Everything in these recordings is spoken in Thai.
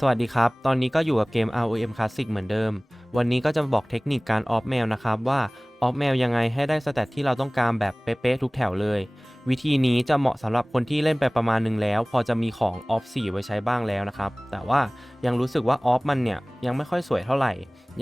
สวัสดีครับ ตอนนี้ก็อยู่กับเกม ROM Classic เหมือนเดิม วันนี้ก็จะบอกเทคนิคการออฟแมวนะครับว่าออฟแมวยังไงให้ได้สเตตที่เราต้องการแบบเป๊ะๆทุกแถวเลย วิธีนี้จะเหมาะสำหรับคนที่เล่นไปประมาณหนึงแล้ว พอจะมีของออฟ4ไว้ใช้บ้างแล้วนะครับ แต่ว่ายังรู้สึกว่าออฟมันเนี่ยยังไม่ค่อยสวยเท่าไหร่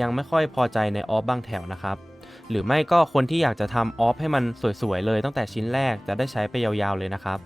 ยังไม่ค่อยพอใจในออฟบางแถวนะครับ หรือไม่ก็คนที่อยากจะทำออฟให้มันสวยๆเลย ตั้งแต่ชิ้นแรกจะได้ใช้ไปยาวๆเลยนะครับ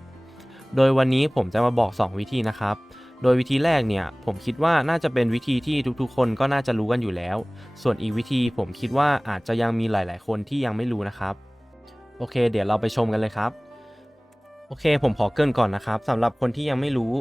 โดยวันนี้ผมจะมาบอก 2 วิธีนะครับ โดยวิธีแรกเนี่ยผมคิดว่าน่าจะเป็นวิธีที่ทุกๆ คนก็น่าจะรู้กันอยู่แล้ว ส่วนอีกวิธีผมคิดว่าอาจจะยังมีหลายๆ คนที่ยังไม่รู้นะครับ โอเค เดี๋ยวเราไปชมกันเลยครับ โอเค ผมขอเกินก่อนนะครับสำหรับคนที่ยังไม่รู้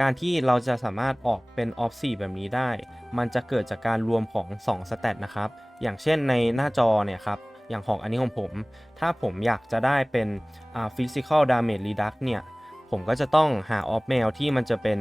การที่เราจะสามารถออกเป็นออฟ4แบบนี้ได้ มันจะเกิดจากการรวมของ2สเตตนะครับ อย่างเช่นในหน้าจอเนี่ยครับอย่างของอันนี้ของผม ถ้าผมอยากจะได้เป็นอ่า physical damage reduct เนี่ย ผมก็จะต้องหาออฟแมวที่มันจะเป็น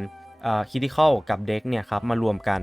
คิติคอลกับเด็กเนี่ยครับมารวมกัน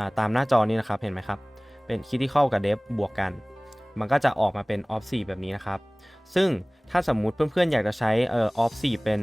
าตามหน้าจอนี้นะครับเห็นไหมครับ เป็นคิติคอลกับเดฟบวกกัน มันก็จะออกมาเป็นออฟ4แบบนี้นะครับ ซึ่งถ้าสมมุติเพื่อนๆ อยากจะใช้เออออฟ4เป็น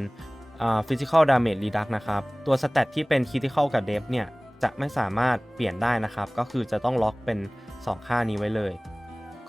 อ่า physical damage reduct นะครับ ตัวสเตตที่เป็น critical กับ depth เนี่ยจะไม่สามารถเปลี่ยนได้นะครับ ก็คือจะต้องล็อกเป็น 2 ค่านี้ไว้เลย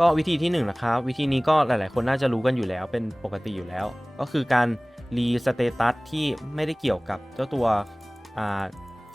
ก็วิธีที่1นงนะครับ วิธีนี้ก็หลายๆ คนน่าจะรู้กันอยู่แล้วเป็นปกติอยู่แล้ว ก็คือการรีสเตตัสที่ไม่ได้เกี่ยวกับเจ้าตัว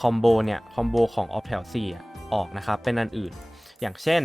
คอมโบเนี่ยคอมโบของ o f t e l 4อะออกนะครับเป็นอันอื่น อย่างเช่น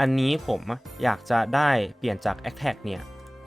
อันนี้ผมอยากจะได้เปลี่ยนจาก Attack เนี่ย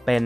เป็น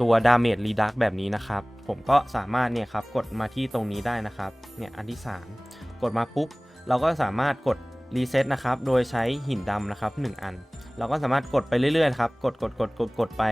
ตัว Damage Redux แบบนี้นะครับ ผมก็สามารถเนี่ยครับกดมาที่ตรงนี้ได้นะครับเนี่ยอันที่ 3 กดมาปุ๊บ เราก็สามารถกด Reset นะครับโดยใช้หินดำนะครับ 1 อัน เราก็สามารถกดไปเรื่อยๆครับกดกดกดกดกดไป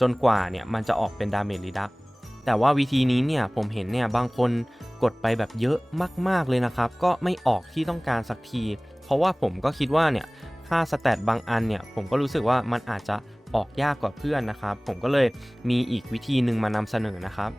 จนกว่าเนี่ยมันจะออกเป็น Damage Redux แต่ว่าวิธีนี้เนี่ยผมเห็นเนี่ยบางคน กดไปแบบเยอะมากๆเลยนะครับ ก็ไม่ออกที่ต้องการสักที เพราะว่าผมก็คิดว่าเนี่ยค่าสแตทบางอันเนี่ยผมก็รู้สึกว่ามันอาจจะออกยากกว่าเพื่อนนะครับ ผมก็เลยมีอีกวิธีหนึ่งมานำเสนอนะครับ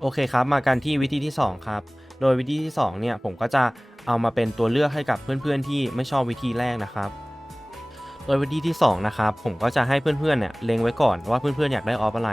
โอเคครับ มากันที่วิธีที่ 2 ครับ โดยวิธีที่ 2 เนี่ยผมก็จะเอามาเป็นตัวเลือกให้กับเพื่อนๆที่ไม่ชอบวิธีแรกนะครับ โดยวิธีที่ 2 นะครับ ผมก็จะให้เพื่อนๆเนี่ยเล็งไว้ก่อนว่าเพื่อนๆอยากได้ออฟอะไร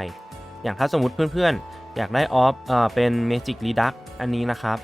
อย่างถ้าสมมติเพื่อนๆ อยากได้ออฟเอ่อเป็น Magic Reduct อันนี้นะครับ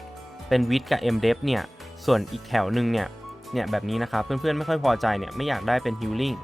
เป็นวิดกับ M d e p เนี่ย ส่วนอีกแถวหนึ่งเนี่ย เนี่ยแบบนี้นะครับ เพื่อนๆไม่ค่อยพอใจเนี่ยไม่อยากได้เป็น Healing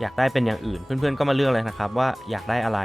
อยากได้เป็นอย่างอื่น เพื่อนๆก็มาเลือกเลยนะครับว่าอยากได้อะไร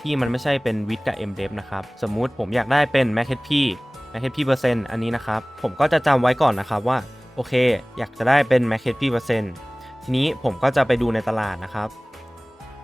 ที่มันไม่ใช่เป็นวิดกับ M d e p นะครับ สมมุติผมอยากได้เป็น Mac HP Mac HP เปอร์เซ็นต์อันนี้นะครับ ผมก็จะจำไว้ก่อนนะครับว่า โอเค อยากจะได้เป็น Mac HP เปอร์เซ็นต์ทีนี้ผมก็จะไปดูในตลาดนะครับ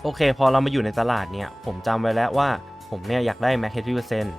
โอเค พอเรามาอยู่ในตลาดเนี่ย ผมจำไว้แล้วว่า ผมเนี่ยอยากได้ Mac HP เปอร์เซ็นต์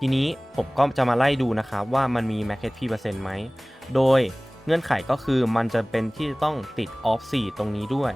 ทีนี้ผมก็จะมาไล่ดูนะครับว่ามันมี Mac HP เปอร์เซ็นต์ไหม โดยเงื่อนไขก็คือมันจะเป็นที่ต้องติด off 4 ตรงนี้ด้วย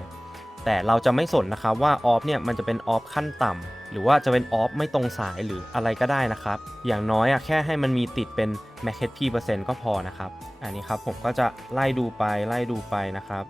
แต่เราจะไม่สนนะครับว่า off เนี่ยมันจะเป็น off ขั้นต่ำหรือว่าจะเป็น off ไม่ตรงสายหรืออะไรก็ได้นะครับ อย่างน้อยอะแค่ให้มันมีติดเป็น Mac HP เปอร์เซ็นต์ก็พอนะครับ อันนี้ครับผมก็จะไล่ดูไปไล่ดูไปนะครับ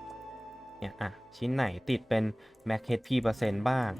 เนี่ยอะชิ้นไหนติดเป็น Mac HP เปอร์เซ็นต์บ้าง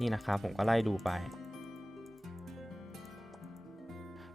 นี่นะครับผมก็ไล่ดูไป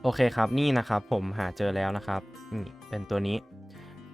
โอเคครับนี่นะครับผมหาเจอแล้วนะครับนี่เป็นตัวนี้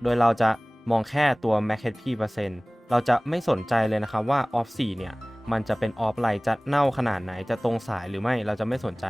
โดยเราจะมองแค่ตัว Mac HP เปอร์เซ็นต์เราจะไม่สนใจเลยนะครับว่า off 4เนี่ยมันจะเป็น off อะไรจะเน่าขนาดไหนจะตรงสายหรือไม่เราจะไม่สนใจ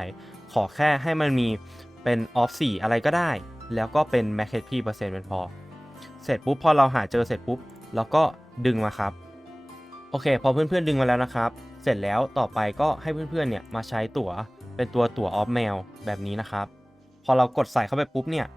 ขอแค่ให้มันมีเป็น off 4อะไรก็ได้ แล้วก็เป็น Mac HP เปอร์เซ็นต์เป็นพอ เสร็จปุ๊บพอเราหาเจอเสร็จปุ๊บเราก็ดึงมาครับ โอเค พอเพื่อนๆดึงมาแล้วนะครับ เสร็จแล้วต่อไปก็ให้เพื่อนๆเนี่ยมาใช้ตั๋วเป็นตัวตั๋วออฟแมวแบบนี้นะครับ พอเรากดใส่เข้าไปปุ๊บเนี่ย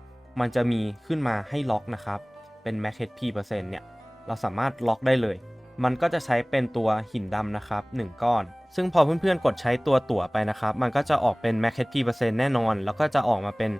มันจะมีขึ้นมาให้ล็อกนะครับ เป็น Max HP เปอร์เซ็นต์เนี่ยเราสามารถล็อกได้เลย มันก็จะใช้เป็นตัวหินดำนะครับ 1 ก้อน ซึ่งพอเพื่อนๆ กดใช้ตัวตั๋วไปนะครับ มันก็จะออกเป็น Max HP เปอร์เซ็นต์แน่นอน แล้วก็จะออกมาเป็น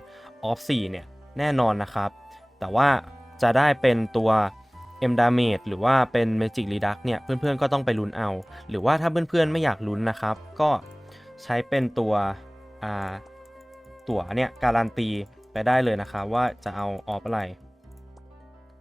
Off 4เนี่ยแน่นอนนะครับ แต่ว่าจะได้เป็นตัว M Damage หรือว่าเป็น Magic Reduct เนี่ย เพื่อนๆก็ต้องไปลุ้นเอา หรือว่าถ้าเพื่อนๆไม่อยากลุ้นนะครับ ก็ใช้เป็นตัวตั๋วเนี่ย การันตีไปได้เลยนะครับ ว่าจะเอาออฟอะไร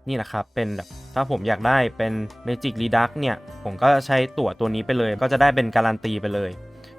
นี่นะครับ เป็นแบบถ้าผมอยากได้เป็น Magic Reduct เนี่ย ผมก็ใช้ตั๋วตัวนี้ไปเลย ก็จะได้เป็นการันตีไปเลย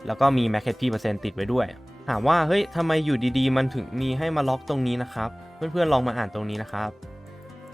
แล้วก็มี Max HP เปอร์เซ็นต์ติดไว้ด้วยถามว่าเฮ้ยทำไมอยู่ดีๆ มันถึงมีให้มาล็อกตรงนี้นะครับ เพื่อนๆลองมาอ่านตรงนี้นะครับ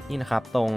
นี่นะครับตรง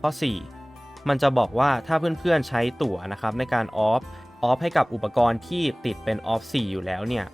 ข้อ 4 มันจะบอกว่าถ้าเพื่อนๆใช้ตั๋วนะครับในการออฟออฟให้กับอุปกรณ์ที่ติดเป็นออฟ4อยู่แล้วเนี่ย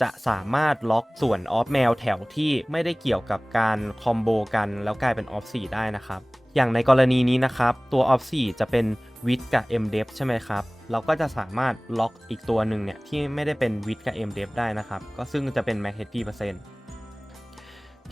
จะสามารถล็อกส่วนออฟแมวแถวที่ไม่ได้เกี่ยวกับการคอมโบกันแล้วกลายเป็นออฟ4ได้นะครับ อย่างในกรณีนี้นะครับ ตัว off 4จะเป็นวิดกับ mdef ใช่ไหมครับ เราก็จะสามารถล็อกอีกตัวหนึ่งเนี่ยที่ไม่ได้เป็นวิดกับ mdef ได้นะครับ ก็ซึ่งจะเป็น max HP เปอร์เซ็นต์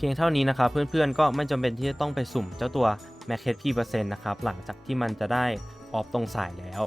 พียงเท่านี้นะครับเพื่อนๆก็ไม่จำเป็นที่จะต้องไปสุ่มเจ้าตัว max HP เปอร์เซ็นต์นะครับหลังจากที่มันจะได้ออฟตรงสายแล้ว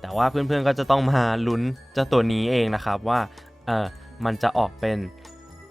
แต่ว่าเพื่อนๆก็จะต้องมาลุ้นเจ้าตัวนี้เองนะครับว่าเออมันจะออกเป็น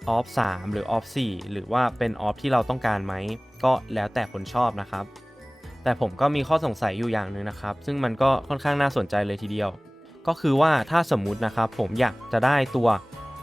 ออฟ3หรือออฟ4หรือว่าเป็นออฟที่เราต้องการไหมก็แล้วแต่คนชอบนะครับ แต่ผมก็มีข้อสงสัยอยู่อย่างหนึ่งนะครับ ซึ่งมันก็ค่อนข้างน่าสนใจเลยทีเดียว ก็คือว่าถ้าสมมุตินะครับผมอยากจะได้ตัว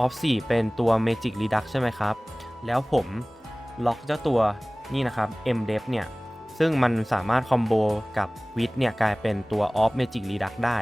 off 4เป็นตัว magic redux ใช่ไหมครับ แล้วผม ล็อกเจ้าตัวนี่นะครับ mdef เนี่ยซึ่งมันสามารถคอมโบกับ wit เนี่ยกลายเป็นตัว off magic redux ได้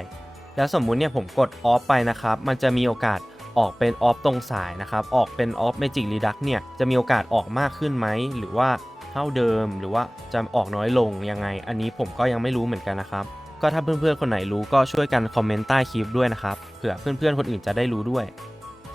แล้วสมมุติเนี่ยผมกด off ไปนะครับ มันจะมีโอกาสออกเป็น off ตรงสายนะครับ ออกเป็น off magic redux เนี่ยจะมีโอกาสออกมากขึ้นไหม หรือว่าเท่าเดิมหรือว่าจะออกน้อยลงยังไง อันนี้ผมก็ยังไม่รู้เหมือนกันนะครับ ก็ถ้าเพื่อนๆคนไหนรู้ก็ช่วยกันคอมเมนต์ใต้คลิปด้วยนะครับเผื่อเพื่อนๆคนอื่นจะได้รู้ด้วย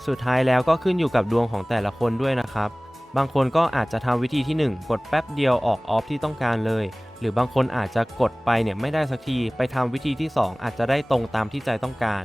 สุดท้ายแล้วก็ขึ้นอยู่กับดวงของแต่ละคนด้วยนะครับ บางคนก็อาจจะทำวิธีที่ 1 กดแป๊บเดียวออกออฟที่ต้องการเลย หรือบางคนอาจจะกดไปเนี่ยไม่ได้สักที ไปทำวิธีที่ 2 อาจจะได้ตรงตามที่ใจต้องการ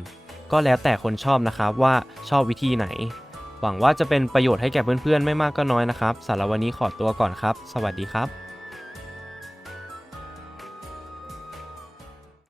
ก็แล้วแต่คนชอบนะครับว่าชอบวิธีไหน หวังว่าจะเป็นประโยชน์ให้แก่เพื่อนๆไม่มากก็น้อยนะครับสำหรับวันนี้ขอตัวก่อนครับ สวัสดีครับ